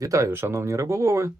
Вітаю, шановні риболови.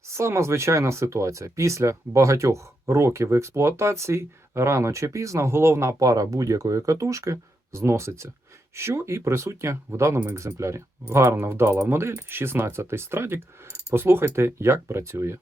Сама звичайна ситуація. Після багатьох років експлуатації, рано чи пізно, головна пара будь-якої катушки зноситься, що і присутня в даному екземплярі. Гарна вдала модель, 16-й страдік. Послухайте, як працює.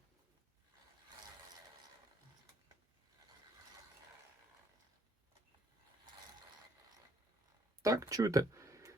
Так, чуєте?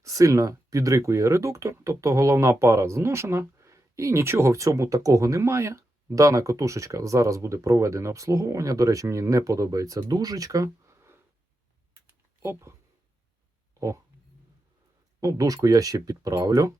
Сильно підрикує редуктор, тобто головна пара зношена, і нічого в цьому такого немає. Дана катушечка зараз буде проведене обслуговування. До речі, мені не подобається дужечка. Оп. О. Ну, дужку я ще підправлю,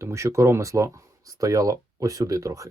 тому що коромисло стояло ось сюди трохи.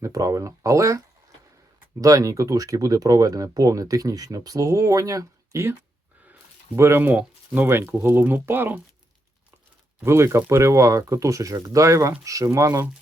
Неправильно. Але даній катушці буде проведене повне технічне обслуговування і беремо новеньку головну пару. Велика перевага катушечок Daiwa, Shimano.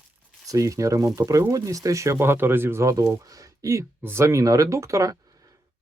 Це їхня ремонтопригодність, те, що я багато разів згадував. І заміна редуктора,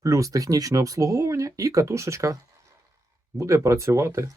плюс технічне обслуговування, і катушечка буде працювати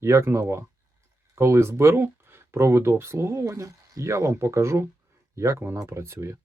як нова. Коли зберу, проведу обслуговування, я вам покажу, як вона працює.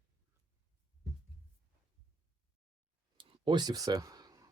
Ось і все.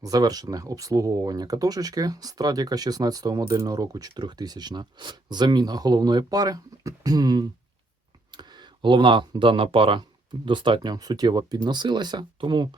Завершене обслуговування катушечки Страдіка 16 модельного року 4000. Заміна головної пари. Головна дана пара достатньо суттєво підносилася, тому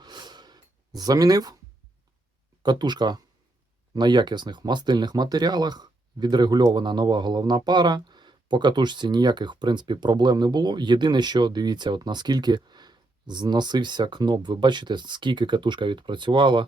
замінив катушка на якісних мастильних матеріалах. Відрегульована нова головна пара. По катушці ніяких, в принципі, проблем не було. Єдине, що дивіться, от наскільки зносився кноп. Ви бачите, скільки катушка відпрацювала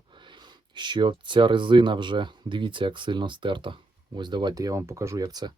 що ця резина вже, дивіться, як сильно стерта. Ось давайте я вам покажу, як це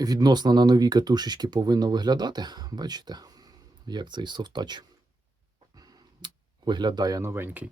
відносно на новій катушечці повинно виглядати. Бачите, як цей софтач виглядає новенький.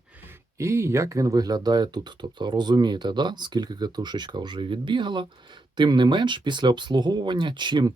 І як він виглядає тут. Тобто, розумієте, да? скільки катушечка вже відбігала. Тим не менш, після обслуговування, чим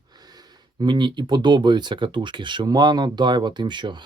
мені і подобаються катушки Shimano, Daiwa, тим, що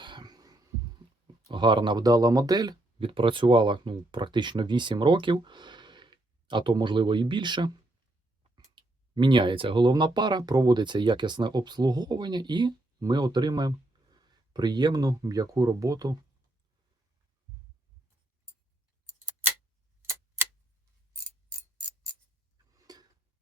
гарна вдала модель відпрацювала ну, практично 8 років, а то, можливо, і більше. Міняється головна пара, проводиться якісне обслуговування, і ми отримаємо приємну м'яку роботу.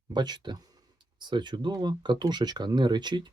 Бачите, все чудово. Катушечка не речить.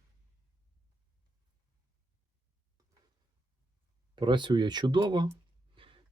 Працює чудово.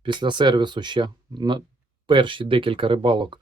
Після сервісу ще на перші декілька рибалок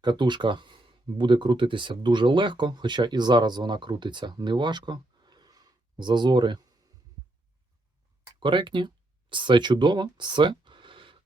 катушка буде крутитися дуже легко, хоча і зараз вона крутиться неважко. Зазори коректні, все чудово, все.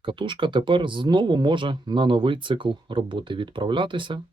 Катушка тепер знову може на новий цикл роботи відправлятися.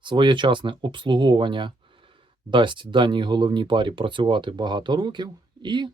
Своєчасне обслуговування дасть даній головній парі працювати багато років. І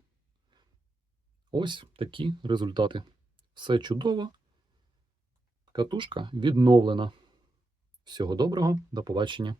ось такі результати. Все чудово. Катушка відновлена. Всього доброго, до побачення.